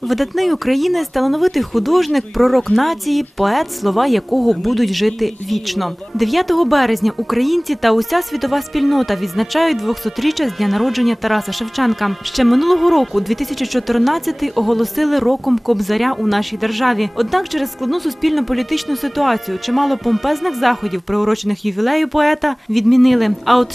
Видатний українець, талановитий художник, пророк нації, поет, слова якого будуть жити вічно. 9 березня українці та уся світова спільнота відзначають 200-річчя з дня народження Тараса Шевченка. Ще минулого року, 2014 оголосили роком Кобзаря у нашій державі. Однак через складну суспільно-політичну ситуацію чимало помпезних заходів, приурочених ювілею поета, відмінили. А от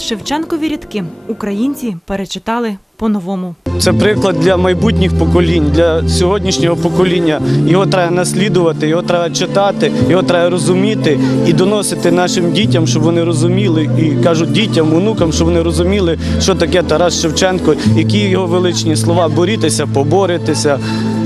Шевченкові рядки українці перечитали по-новому. Це приклад для майбутніх поколінь, для сьогоднішнього покоління. Його треба наслідувати, його треба читати, його треба розуміти і доносити нашим дітям, щоб вони розуміли, і кажуть дітям, онукам, щоб вони розуміли, що таке Тарас Шевченко, які його величні слова борітеся, поборитеся.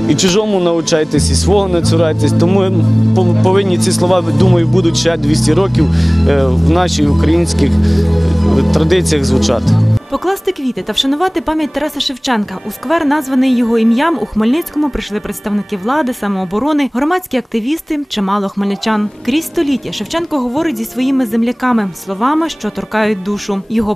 І чужому навчайтесь, і свого не цурайтесь. Тому по- повинні ці слова, думаю, будуть ще 200 років е, в наших українських е, традиціях звучати. Покласти квіти та вшанувати пам'ять Тараса Шевченка у сквер, названий його ім'ям, у Хмельницькому прийшли представники влади, самооборони, громадські активісти, чимало хмельничан. Крізь століття Шевченко говорить зі своїми земляками словами, що торкають душу. Його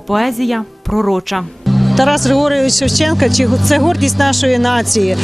поезія пророча. Тарас Григорович Шевченко чи- це гордість нашої нації.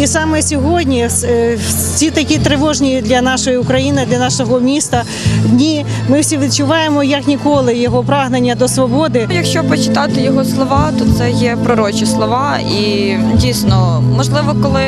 І саме сьогодні, е, ці такі тривожні для нашої України, для нашого міста дні, ми всі відчуваємо як ніколи його прагнення до свободи. Якщо почитати його слова, то це є пророчі слова. І дійсно, можливо, коли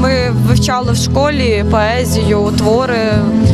ми вивчали в школі поезію, твори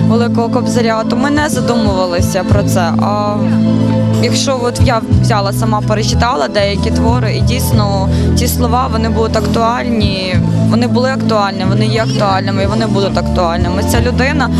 Великого Кобзаря, то ми не задумувалися про це. А якщо от я взяла сама перечитала деякі твори, і дійсно ті слова вони будуть актуальні. Вони були актуальні, вони є актуальними, і вони будуть актуальними. Ця людина.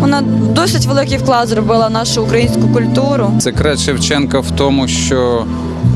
Вона досить великий вклад зробила нашу українську культуру. Секрет Шевченка в тому, що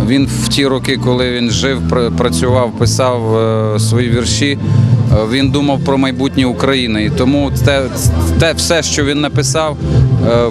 він в ті роки, коли він жив, працював, писав е, свої вірші, е, він думав про майбутнє України. І тому те, те все, що він написав,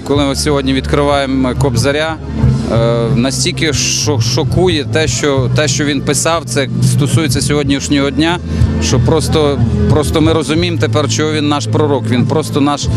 коли ми сьогодні відкриваємо Кобзаря. е, Настільки шо- шокує те, що те, що він писав, це стосується сьогоднішнього дня. Що просто, просто ми розуміємо тепер, чого він наш пророк. Він просто наш е,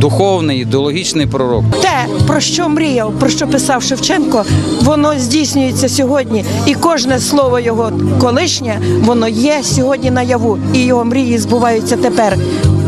духовний, ідеологічний пророк. те, про що мріяв, про що писав Шевченко, воно здійснюється сьогодні. І кожне слово його колишнє, воно є сьогодні наяву, і його мрії збуваються тепер.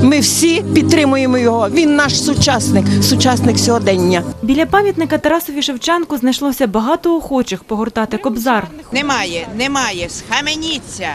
Ми всі підтримуємо його. Він наш сучасник, сучасник сьогодення. Біля пам'ятника Тарасові Шевченку знайшлося багато охочих погортати кобзар. Немає, немає. Схаменіться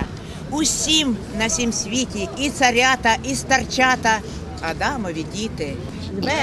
усім на сім світі, і царята, і старчата, Адамові діти.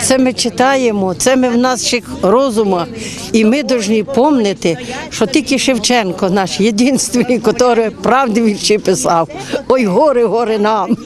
Це ми читаємо, це ми в наших розумах, і ми повинні пам'ятати, що тільки Шевченко, наш єдинственний, який правди вірші писав. Ой, гори, горе нам.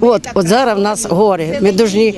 От, от зараз в нас горе. Ми повинні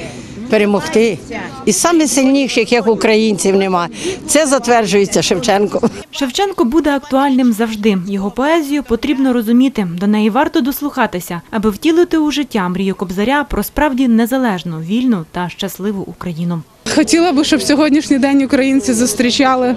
перемогти. І саме сильніших, як українців, немає. Це затверджується Шевченком. Шевченко буде актуальним завжди. Його поезію потрібно розуміти. До неї варто дослухатися, аби втілити у життя мрію кобзаря про справді незалежну, вільну та щасливу Україну. Хотіла би, щоб сьогоднішній день українці зустрічали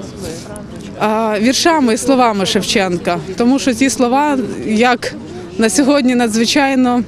віршами і словами Шевченка, тому що ці слова, як на сьогодні, надзвичайно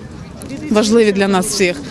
важливі для нас всіх.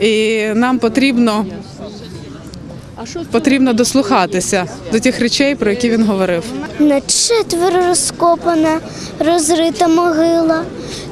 І нам потрібно, потрібно дослухатися до тих речей, про які він говорив. На четверо розкопана, розрита могила.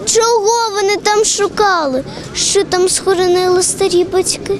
Чого вони там шукали? Що там схоронили старі батьки?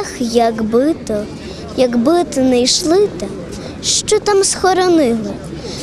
Ех, якби то, якби то не йшли та, що там схоронили?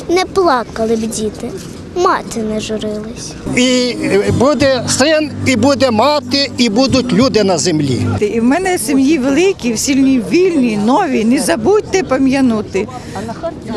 Не плакали б діти, мати не журилась. І буде син, і буде мати, і будуть люди на землі. І в мене сім'ї великі, всі вільні, нові. Не забудьте пам'янути.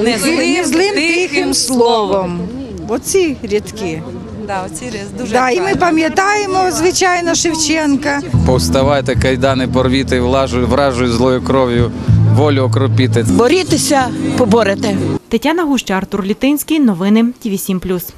Не злим, тихим словом. Оці рядки. Да, оці дуже Да, і ми пам'ятаємо, звичайно, Шевченка. Повставайте, кайдани порвіти, влажу, вражою злою кров'ю, волю окропіти. Борітеся, поборете. Тетяна Гуща, Артур Літинський. Новини ТІВІ 7+.